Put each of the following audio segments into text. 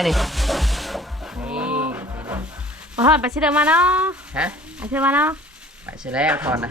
ได้นี่นี่มาทอดไปชิเดอมาเนาะฮะไปชิเดอมาเนาะไปเสร็จแล้วทอนนะ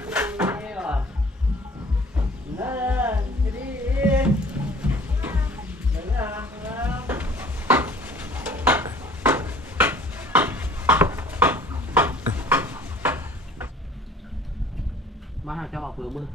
มาหาเจ้าบอกเผื่อมือ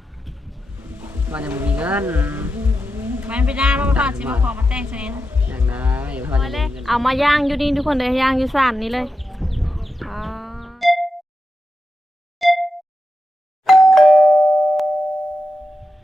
ว่าจะมีเงิน มันไปได้มาทอดชิมาขอมาแต่งเซนอย่างนั้นอย่าพอจะมีเงินเอามาย่างอยู่นี่ทุกคนเลยย่างอยู่สานนี้เลยอ่า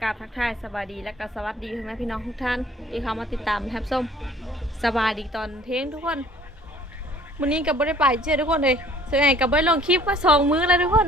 กับทักทายสบายดีและก็สวัสดีพ่อแม่พี่น้องทุกท่านที่เข้ามาติดตามแทบส้มสบายดีตอนเที่ยงทุกคนวันนี้กับไม่ได้ไปเจอทุกคนเลยส่วนใหญ่กับไม่ได้ลงคลิปมาสองมื้อแล้วทุกคน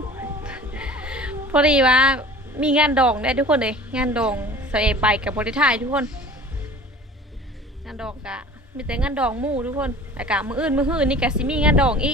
พอดีว่า มีงานดองได้ทุกคนเลยงานดองเสยไปกับบริถ่ายทุกคน งานดองกะมีแต่งานดองมู่ทุกคนแต่กะมืออื่นมือหื่นนี่กะสิมีงานดองอี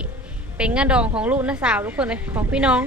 เป็นงานดองของลูกน้าสาวทุกคนเลยของพี่น้อง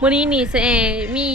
วันนี้นี่เสยมี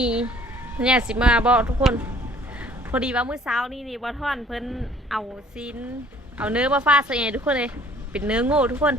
เนี่ยสิมาบอกทุกคน พอดีว่ามื้อเช้านี่นี่บอท่อนเพิ่นเอาซีนเอาเนื้อมาฟาดเสยทุกคนเลยเป็นเนื้อโง่ทุกคน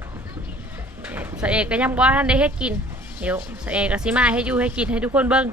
เสยก็ยังบ่ทันได้เฮ็ดกิน เดี๋ยวเสเอกับซีมาให้ยูให้กินให้ทุกคนเบิ้ง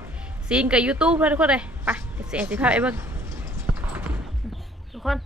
ซีนกับยูทูบเพื่อนทุกคนเลยไปเดี๋ยวเสเอสิพาไปเบิ้งทุกคน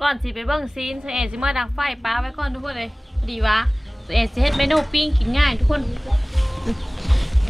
ก่อนสิไปเบิ้งซีนเสเอสิมาดังไฟปลาไว้ก่อนทุกคนเลยดีวะเสเอสิเฮ็ดเมนูปิ้งกินง่ายทุกคน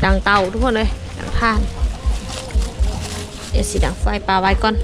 ดังเตาทุกคนเลยดังทานเดี๋ยวสิดังไฟปลาไว้ก่อน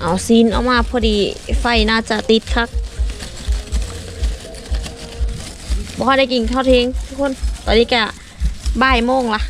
เอาซีนออกมาพอดีไฟน่าจะติดครับบ่อได้กินข้าวเที่ยง คน ตอนนี้แกบ่ายโมงละ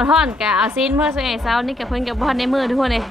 บอทอนกะเอาซีนเมื่อสไงเช้านี่กับเพิ่นกับบอลในมือทุกคนเลย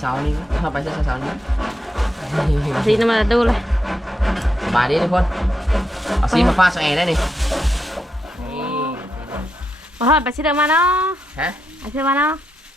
เช้านี้เข้าไปเช้าเช้านี้เอาซีนมาดูเลยบายดีทุกคนเอาซีมาฟาดสแอร์ได้นี่นี่บอทอนไปชิเดอมาเนาะฮะไปชิเดอมาเนาะ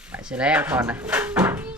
ไปเสร็จแล้วทอนนะ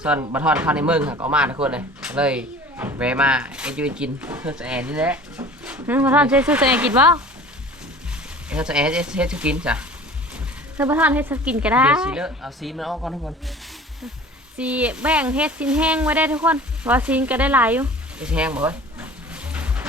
ส่วนบัทอนทอนในเมืองค่ะก็เอามาทุกคนเลยเลยแวะมาเอ็นยูกินเพื่อสแอร์นี่แหละบอทอนใช้ซื้อสไงกินบ่เพื่อสแอร์เฮ็ดจะกินจ้ะ เธอบอทอนให้สกินก็ได้เดี๋ยวซีเลอะเอาซีมันออกก่อนทุกคนสีแบ่งเฮ็ดซินแห้งไว้ได้ทุกคนเพราะว่าซีนก็ได้หลายอยู่เฮ็ดแห้งบ่เฮ้ย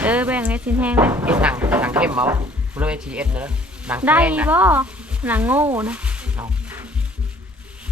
เออแบ่งเฮ็ดซินแห้งไว้เฮ็ดหนังหนังเข้มเมาบ่เลยทีเอสเนอะหนังได้แป้งนะบ่หนังโง่นะ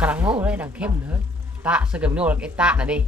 กำลังโง่เลยหนังเข้มเนอะตะสกับโน่แล้วไอ้ตะน่ะดิ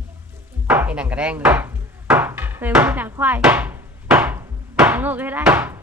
ไอ้หนังกระแดงเลยเคยมีหนังควายหนังโง่ก็ได้เอา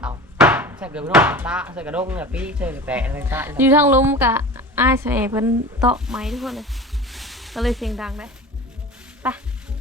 ใส่กับโน่ตะใส่กระด้งน่ะพี่ใส่กระแตะอะไรตะอยู่ทางลุมกะอ้ายสไงเพิ่นเตาะไม้ทุกคนเลย ก็เลยเสียงดังได้ไป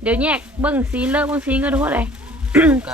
เดี๋ยวแยกเบิ้งซีเลิกเบิ้งซีนก็ทุกคนเลย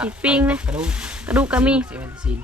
สีปิ้งนะกระดูกกระดูกก็มีซีเมนซีน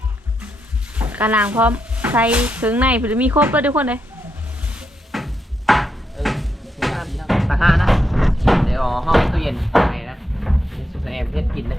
กระนางพร้อมใส่เครื่องในเพื่อมีครบเลยทุกคนเลยตะห้านะเดี๋ยวห้องตู้เย็นไปนะแอมเฮ็ดกินนะ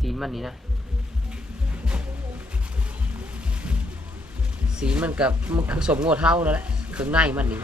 ซีมันนี้นะ สีมันกับมันคือสมโง่เท่าแล้วแหละเครื่องในมันนี่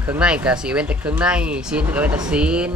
เครื่องในกับสีเว้นแต่เครื่องในซีนก็เว้นแต่ซีน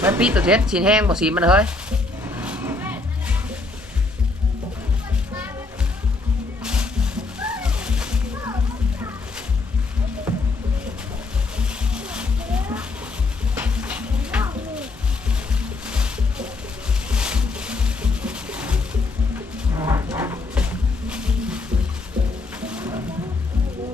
ไม่ปีตัวเช็ดซีนแห้งบ่สีมันเฮ้ย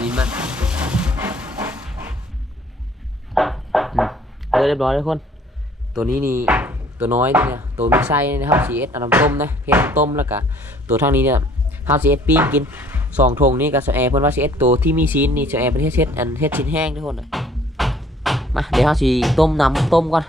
สีมันเรียบร้อยแล้วคน ตัวนี้นี่ตัวน้อยเนี่ยตัวมีไส้นะครับ CS เอาน้ำต้มนะเพชรน้ำต้มแล้วก็ตัวท่านี้เนี่ยข้าว CS ปิ้งกินสองทงนี่กับสแอร์เพิ่นว่าสิเอ็ดตัวที่มีชิ้นนี่สแอร์เป็นเฮ็ดเฮ็ดอันเฮ็ดชิ้นแห้งทุกคนเลยมาเดี๋ยวเราสิต้มน้ำต้มก่อน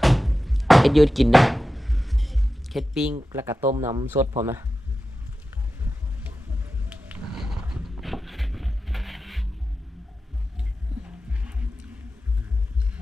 เฮ็ดยืดกินนะเฮ็ดปิ้งแล้วก็ต้มน้ำสดพร้อมนะ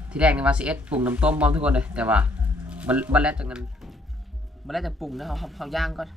ที่แรกนี่ว่าสิเอ็ดปรุงน้ำต้มพร้อมทุกคนเลยแต่ว่าบันบันแล้วจากนั้นบันแล้วจะปรุงนะเขาเขาเขาย่างก่อน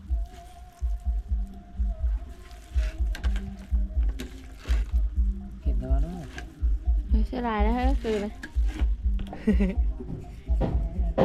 เห็นแล้วเนาะไม่ใช่ลายนะก็คือนะ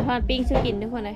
ทอดปิ้งซื้อกินทุกคนเลย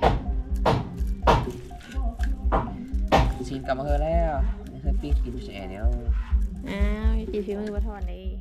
ซีนกลับมาเฮอแล้วนี่คือปิ้งกินแช่เนี่ยอ้าวจีฝีมือมาทอดเลย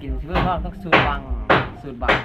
กินที่เพื่อนพ่อต้องสูตรบังสูตรบัง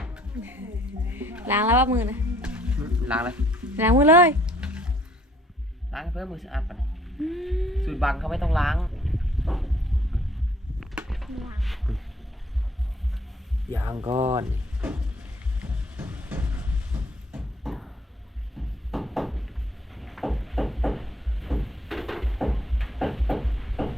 ล้างแล้วว่ามือนะอืมล้างเลยล้างมือเลยล้างให้เพื่อนมือสะอาดปะเนี่ยอืมสูตรบังเขาไม่ต้องล้างยางก้อน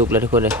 สุกแล้วทุกคนเลย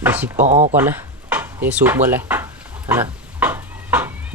เดี๋ยวสิปอกก่อนนะเนี่สุกหมดเลยนะ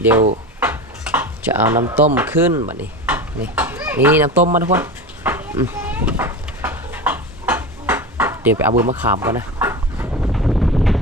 เดี๋ยวจะเอาน้ำต้มขึ้นแบัดนี้นี่นี่น้ำต้มมาทุกคนเดี๋ยวไปเอาเบือมะขามก่อนนะ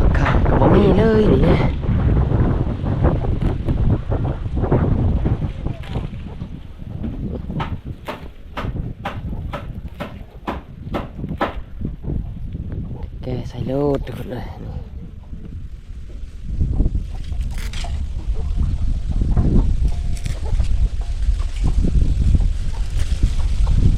มะขามกับบะหมี่เลยนี่แกใส่โลดทุกคนเลยนี่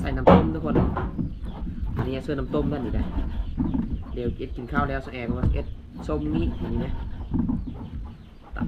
ใส่น้ำต้มทุกคน อันนี้ เสื้อน้ำต้มนั่นนี่ได้เดี๋ยวเอ็ดกินข้าวแล้วสแอร์ว่าเอ็ดส้มนี่อย่างนี้นะตับ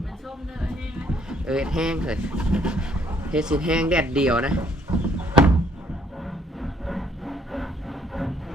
เออเอ็ดแห้งเลยเฮ็ดสินแห้งแดดเดียวนะ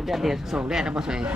แดดเดียวสองแดดนะบอสแอร์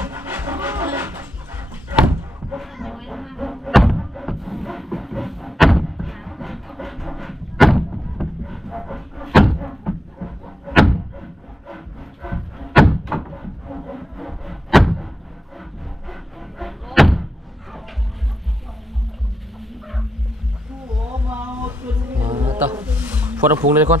ดน้ำพุงเลยทุกคน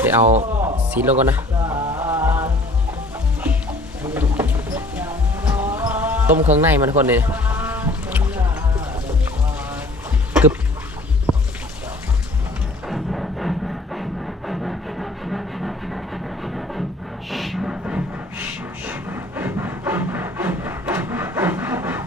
เดี๋ยวเอาสีลงก่อนนะ ต้มเครื่องในมันทุกคนเลยกึบ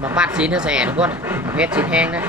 มาปัดสีเธอแสนทุกคนเพชรสีแห้งนะ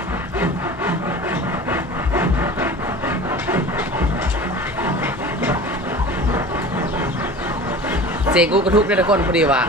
เซกูกระทุกเนี่ยทุกคนพอดีว่า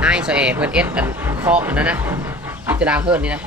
ไอ้สแอเพื่อนเอสอันเคาะอันนั้นนะพิจารณาเพิ่นนี่นะ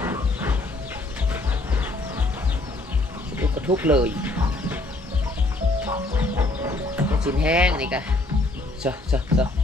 ลูกกระทุกเลยชิ้นแห้งนี่กะเจ้าเจ้าเจ้า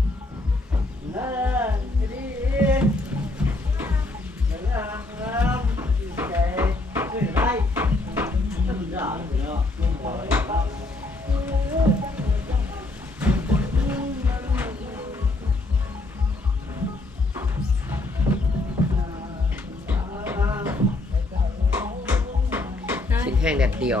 ห้งแดดเดียว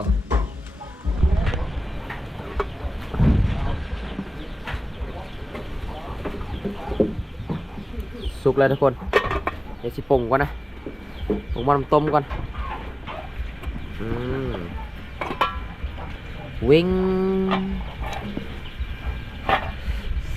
สุกแล้วทุกคน เดี๋ยวสิปรุงก่อนนะปรุงมาน้ำต้มก่อนอวิ่ง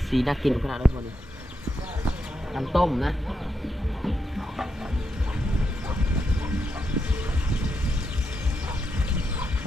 สีน่ากินขนาดนั้นคนนี่น้ำต้มนะ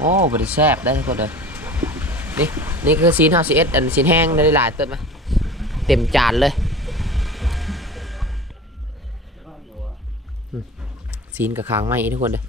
โอ้บริแซบได้ทุกคนเลยนี่นี่คือซีนห้าซีเอสอันซีนแห้งได้หลายต้นไหมเต็มจานเลยซีนกับคางไหมทุกคนเลย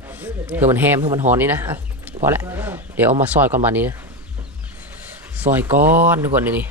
คือมันแฮมคือมันหอนนี่นะพอแล้วเดี๋ยวเอามาซอยก่อนบานนี้นะซอยก้อนทุกคนนี่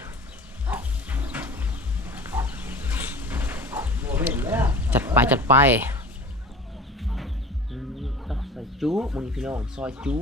จัดไปจัดไปอืมต้องใส่จุมึงพี่น้องซอยจุ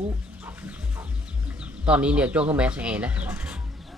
ตอนนี้เดี๋ยวจ้วงเข้าแมสแอนนะ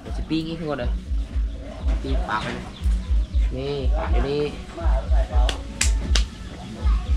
เดี๋ยวจะปิ้งอีกทุกคนเลยปิ้งปากเลยนะนี่เดี๋ยวนี้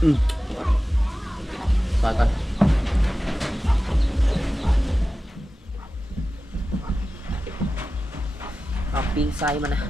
อืมซอยก่อนเอาปิ้งไส้มันนะ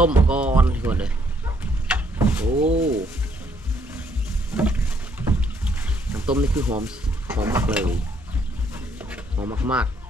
ต้มก่อนทุกคนเลยโอ้น้ำต้มนี่คือหอมหอมมากเลยหอมมากๆ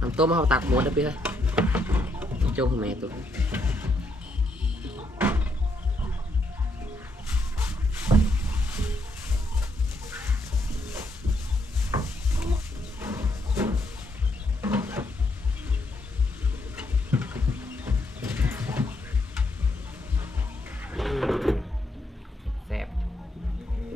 น้ำต้มเขาตักหมดได้ไปเลยโจ้ของแม่ตัว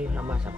แก้วให้น้ำมาสับ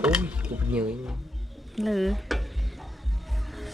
โอ้ยกูเป็นเยอะหรือ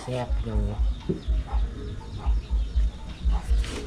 แซ่บยัง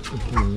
อื้อหือ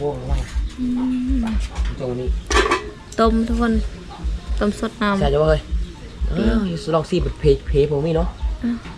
บ้วงว่างตรงนี้ต้มทุกคนต้มสดน้ำแซ่บจังวะเฮ้ยเอ้าวลองซีแบบเพเพผมมีเนาะ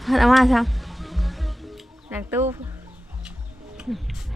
พัดเอามาซ้ำหนังตู้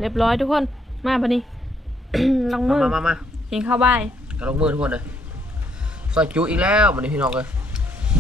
เรียบร้อยทุกคนมาปะนี่ลองมามือมามามากินข้าวบ่าย กระลงมือทุกคนเลยซอยจุอีกแล้วมันนี้พี่น้องเลย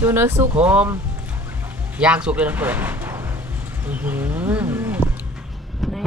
ดูเนื้อสุกโคมย่างสุกเลยนะเพื่อนอื้อหือนี่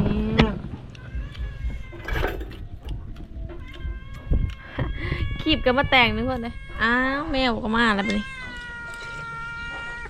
ขีบกันมาแต่งทุกคนเลยอ้าวแมวก็มาแล้วปะนี่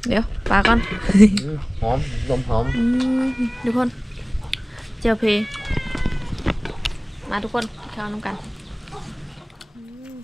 เดี๋ยวปลาก่อนอื้อหอมลมหอมอืมทุกคน เจลเพลมาทุกคนเข้าวน้ำกันอืม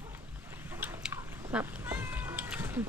แบบ อืม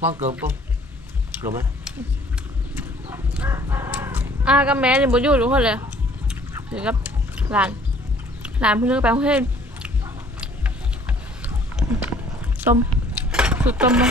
ป้องเกิมป้องเกิมไหมอากับแม่เนี่ยบ่อยู่ทุกคนเลยอยู่กับหลานหลานเพิ่งเลิกไปโรงเรียนต้มสุดต้มบ่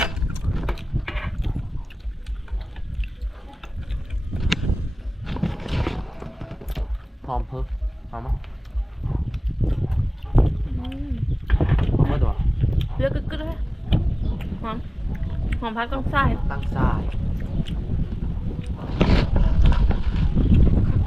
หอมเพิ่มหอมมั้ยหอมมั้ยตัว เลือกกึกๆเลยหอมหอม พักต้องใส่ตั้งสาย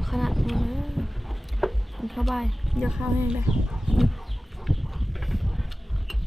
ขนาดนี้เลยกินข้าวบ่ายเยอะข้าวแห้งได้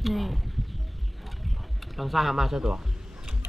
นี่ตั้งสายหามาใช่ตัว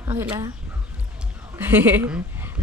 เอาเห็ดแล้ว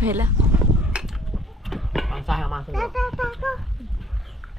เห็ดแล้วตั้งสายหามาใช่ตัว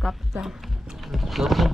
กลับจ้ะเกิมขึ้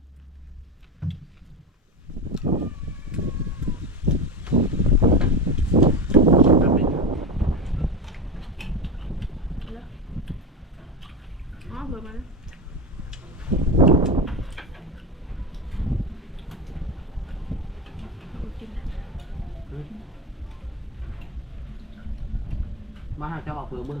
มาหาเจ้าออกเผื่อมือ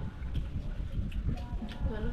เพื่อน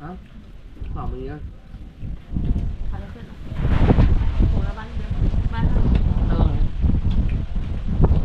เอ้าขอมือกัน พาเพื่อนโหแล้วบ้านเดียวบ้านเรา เออ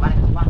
บ้านไหนกันวะ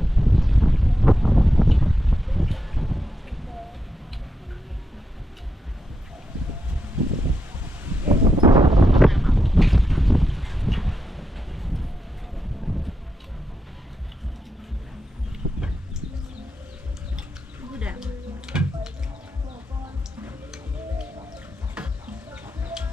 ผู้แดง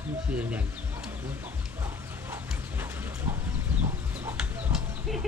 มีสีแดง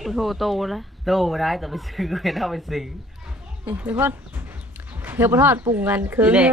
โอ้โหโตแล้วโตมาได้แต่ไปซื้อไม่ได้ไปซื้อนี่ทุกคนเดี๋ยวปลาทอดปรุงกันคือทีแรก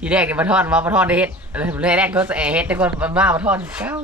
ทีแรกเนี่ยมาทอดมามาทอดได้เฮ็ดอะไรแรกเขาใส่เฮ็ดแต่คนมามามาทอดเก้า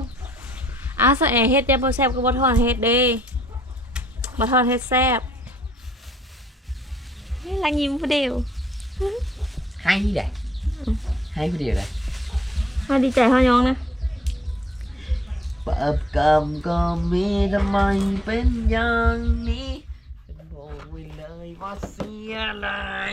อะสะแอเฮ็ดเดี๋ยวบ่แซ่บก็บ่ทอดเฮ็ดเด้บ่ทอดเฮ็ดแซ่บนี่ลังยิ้มผู้เดียวให้ที่ไหนให้ผู้เดียวเลยมาดีใจเฮายองนะ เปิบกรรมก็มีทำไมเป็นอย่างนี้ฉันบอกไว้เลยว่าเสียเลย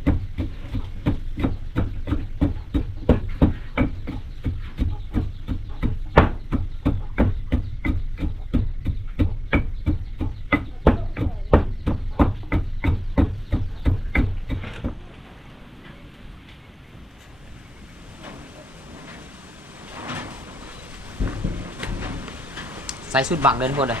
ใส่ชุดบังเลยทุกคนเลย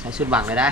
ใส่ชุดบังเลยได้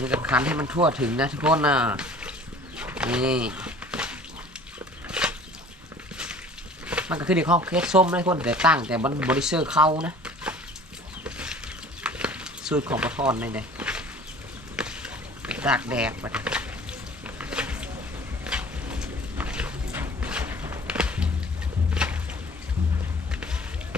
นี่ก็คันให้มันทั่วถึงนะทุกคนนะนี่มันก็คือในข้อเคสส้มนะทุกคนแต่ตั้งแต่มันบริเซอร์เข้านะ สูตรของปลาทอนนี่เลยตากแดดไป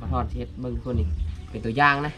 ปลาทอนเทสเบิ้งทุกคนนี่เป็นตัวอย่างนะ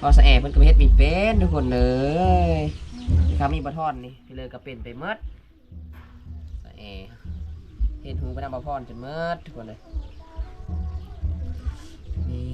พอสะแอเพิ่นก็เฮ็ดมีเป็นทุกคนเลยครับมีปลาทอนนี่เลยก็เป็นไปเมด ไปนำบะพรจนเมิดทุกคนเลยนี่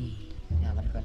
งามมาทุกคน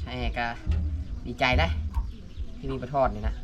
ใช่ก็ดีใจได้ที่มีปลาทอดนี่นะ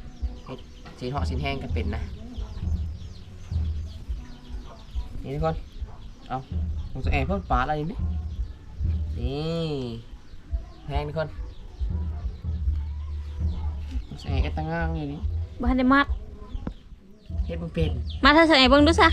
สีเหาะสีแห้งก็เป็นนะนี่ทุกคนเอาผมจะแอบเพิ่มปลาอะไรนี่นี่แพงทุกคนผมจะแอบตั้งง่างอยู่นี่บ้านได้มัด เฮ็ดบ่เป็นมาถ้าสะแอเบิ่งดูซะ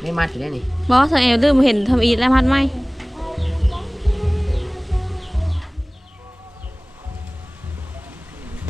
ไม่มาถึงได้นี่บ่สะแอลืมเห็นทำอีทแล้วมัดไหม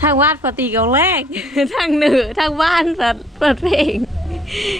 ทางบ้านปกติเกาแรก ทางเหนือทางบ้านเปิดเปิดเพลง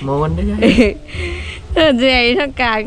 โมนได้ไงเออเจทางกลาง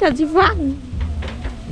จัดสิฟัง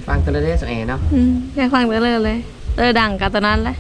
ฟังกันเลยได้สองแอเนาะอืมอยากฟังเด้อเลยเลยเออดังกับตอนนั้นแหละ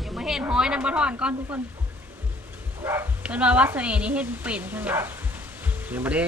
เดี๋ยวมาเห็นห้อยน้ำบะทอนก่อนทุกคน เป็นว่าว่าเสน่ห์นี้เห็ดเป็นใช่ไหมยังไม่ได้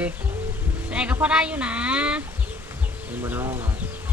เสน่ห์ก็พอได้อยู่นะ ยังบ่เน้อง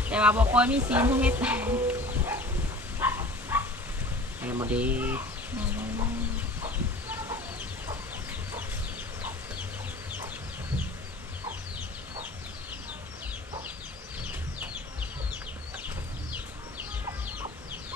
แต่ว่าบอกคอยมีซีนทั้งเฮ็ดยังบ่ได้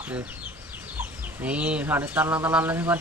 เออนี่พอได้ตอนลองตอนลองแล้วทุกคน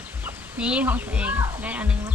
นี่ของเสน่ห์ได้อันหนึงละ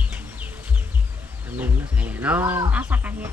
อันหนึงนะสองแอเนาะอาสักกะเฮ็ด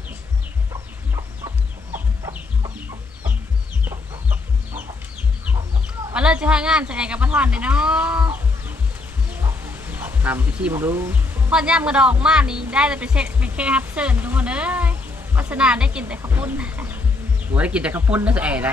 มาเลิกจะทำงานจะแอบกับปะทอนเด้เนาะทำไปที่มาดูพอดย่ำกระดองมากนี่ได้แต่ไปเช็คเป็นแค่ฮับเซิร์นทุกคนเอ้ยวาสนาได้กินแต่ข้าวปุ้นหัวได้กินแต่ข้าวปุ้นนะสแอร์ได้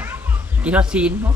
กินทอดซีนพวก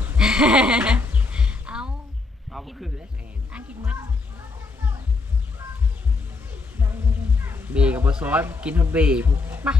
บ่ซอยกินทอดเบพวกมา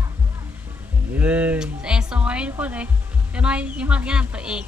เอ้ยเอซอยทุกคนเลยเดี๋ยวน้อยยี่ห้องานตัวเอง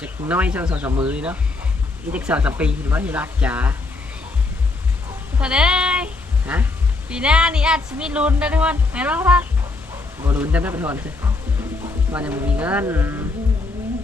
จะน้อยสักสองสามมือเนาะอีกสักสองสามปีเห็นว่าที่รักจ๋าทุกคนเอ้ยฮะปีหน้านี่อาจจะมีลุ้นนะทุกคนแม่นบ่ครับบอลุนจำได้ปะทอนสิว่ายังมีเงิน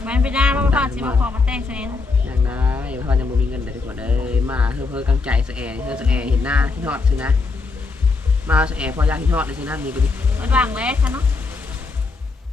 แม่นปีหน้าเพราะว่าตอนสิมาขอมาแต่งเฉยนอย่างได้ปะทอนยังบ่มีเงินแต่ทุกคนเอ้ยมาเพื่อเพื่อกำใจสแอร์เพื่อสแอร์เห็นหน้าที่ทอดสินะ มาสแอร์พอยากที่ทอดเลยสินะมีไปดิมันหวังเลยค่ะเนาะ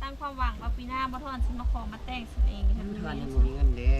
ตั้งความหวังว่าปีหน้าบ่ทอนสิมาขอมาแต่งฉันเองปะทอนยังบ่มีเงินเด้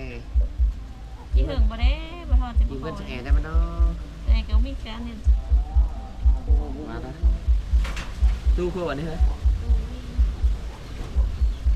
ที่ถึงบ่ได้บ่ทอนสิยืมามขเงิอนสแอร์ได้ไหมเนาะแต่ก็มีแฟนเนี่ยมาแล้วดูเพื่อวันนี้เฮ้ย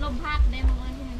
ลมพัดได้มั้งเลยใช่ไหม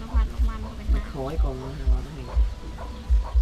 ลมพัดลมมันก็เป็นมันน้คอยกองมาให้มาให้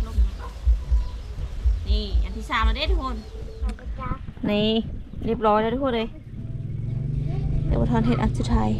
ำลมนี่อันที่สามแล้วเด้ทุกคน นี่เรียบร้อยแล้วทุกคนเลยเดี๋ยวมาทอนเห็ดอันสุดท้าย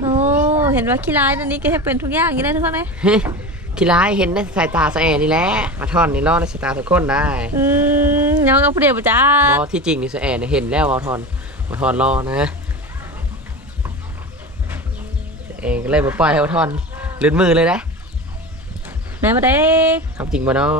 โอ้เห็นว่าขี้ร้ายตอนนี้ก็จะเป็นทุกอย่างอย่างนี้ได้ทุกคนเลยขี้ร้ายเห็นในสายตาสแอร์นี่แหละมาทอนนี่รอดในสายตาทุกคนได้อืมน้องเอาผู้เดียวปะจ้าบอที่จริงนี่สแอร์เนี่ยเห็นแล้วมาทอนมาทอนรอนะเองก็เลยมาปล่อยให้มาทอนลื่นมือเลยนะ ไหนมาเด้คำจริงบ่เนาะ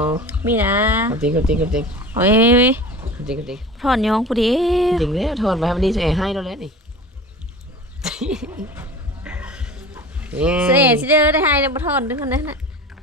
มีนะคำจริงคำจริงคำจริงโอ้ยคำจริงคำจริงถอนยองผู้เดียวจริงแล้วทอนไปให้มันดีสแอร์ให้เราแล้วนี่เสียสิเด้อได้ให้นะมาถอนด้วยคนนั้นน่ะ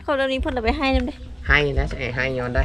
คนเรานี้เพ่นเราไปให้นั่นเด้ให้นะสแอร์ให้ย้อนได้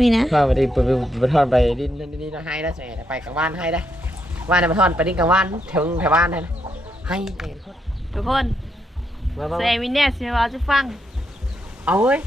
มีนะทอนไปดิไปไปไปทอนไปดินนี่นี่ให้ได้สแอร์ไปกลางว่านให้ได้ว่านมาทอนไปดินกลางว่านถึงแถวบ้านได้นะให้เองทุกคนทุกคนมามาเสียวินเนี่ยสิว่าจะฟัง เอาเว้ย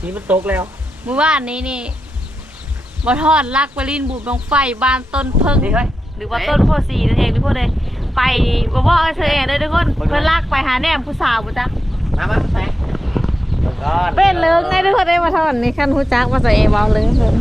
สีมันตกแล้วเมื่อวานนี้นี่บอทอดลักไปลินบูดบงไฟบ้านต้นเพิ่งนี่เฮ้ยหรือว่าต้นโพสีนั่นเองทุกคนเลยไปบอกว่าเธอเองเลยทุกคนเพื่อนลากไปหาแนมผู้สาวบุจ๊ะมามาใส่ก้อนเป็นเลิงไงทุกคนได้มาทอดนี่ขั้นหูจักมาใส่เอวาเลยเลย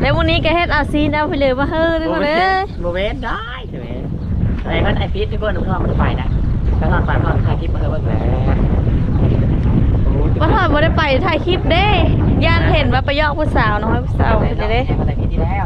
แล้ววันนี้ก็เฮ็ดเอาซีนเอาไปเลยมาเฮ้อทุกคนเลยโมเมนต์ได้ใช่ไหมไอ้พันไอพีทที่เพื่อนหนุ่มทอดมันไปได้ถ้าทอดไปทอดถ่ายคลิปมาเถอะเบิ่งแล้วมาท อดมาได้ไปถ่ายคลิปเด้ย่านเห็นว่าไปยอกผู้สาวน้อยผู้สาวเด้เดี๋ยวเด้พันไอพีทที่แล้ว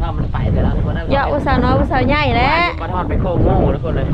ทอดมันไปแต่แล้วทุกคนยอกผู้สาวน้อยผู้สาวใหญ่แล้วมาทอดไปโคโง่ทุกคนเลย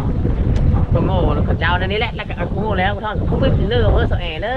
โคโง่แล้วก็เจ้านั่นนี่แหละแล้วก็เอาโคโง่แล้วมาทอดเขาไปเลือกเพื่อสแอเล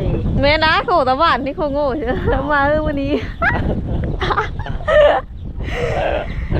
ยแม่นะโถตะวันนี่เขาโง่เชียวมาเออวันนี้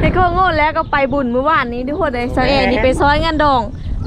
ไอ้เขาโง่แล้วก็ไปบุญเมื่อวานนี้ทุกคนเลยสาวเอนี่ไปซอยงานดอง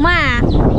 มา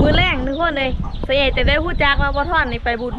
มือแรกทุกคนเลยสาวเอจะได้พูดจักว่าบ่ทอนนี่ไปบุญ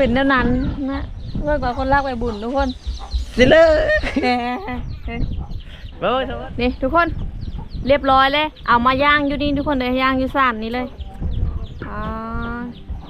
เป็นแนวนั้นนะเมื่อก่อนคนลากไปบุญทุกคนสิเลยเอ้ยเบ้ยทุกคนนี่ทุกคน เรียบร้อยเลย เอามาย่างอยู่นี่ทุกคนเลยย่างอยู่สานนี้เลยอ่า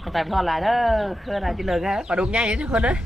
เขาแต่ทอดลายเด้อคืออะไรที่เลยไงปลาดุกใหญ่ทุกคนเลย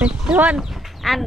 ทุกคนอัน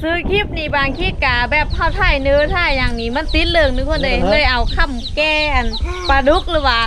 ซื้อคลิปนี่บางคลิปกะแบบเข้าถ่ายเนื้อถ่ายอย่างนี้มันติดเหลืองทุกคนเลยเลยเอาคำแก้อันปลาดุกหรือว่า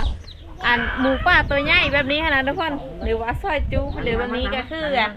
อันหมูป่าตัวใหญ่แบบนี้นะทุกคนหรือว่าซอยจูหรือแบบนี้ก็คืออัน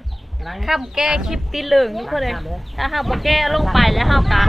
คำแก้คลิปติดเหลืองทุกคนเลย ถ้าเฮาบแก้ลงไปแล้วเฮากะ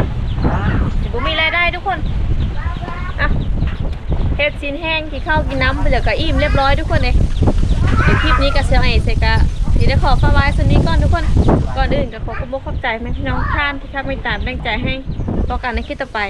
สิบ่มีรายได้ทุกคนอะเฮ็ดชิ้นแห้งกินข้าวกินน้ำไปเดี๋ยวก็อิ่มเรียบร้อยทุกคนเลยในคลิปนี้ก็เสียงไอ้เสกะสิได้ขอฝากไว้ส่วนนี้ก่อนทุกคน ก่อนอื่นก็ขอขอบคุณขอบใจแม่พี่น้องท่านที่เข้ามาติดตามแบ่งใจให้ต่อกันในคลิปต่อไป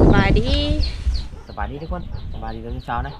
สบายดีสบายดีทุกคนสบายดีตอนเช้านะ